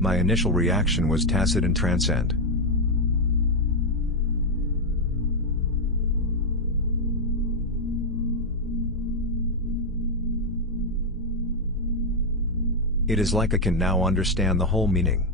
My initial reaction was tacit and transcend. It is like I can now understand the whole meaning.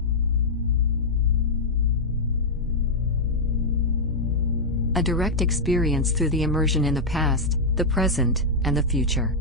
A direct experience through the immersion in the past, the present, and the future.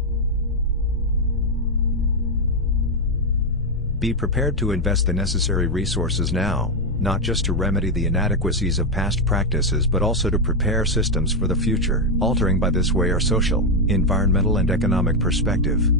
Be prepared to invest the necessary resources now, not just to remedy the inadequacies of past practices but also to prepare systems for the future. Altering by this way our social, environmental and economic perspective.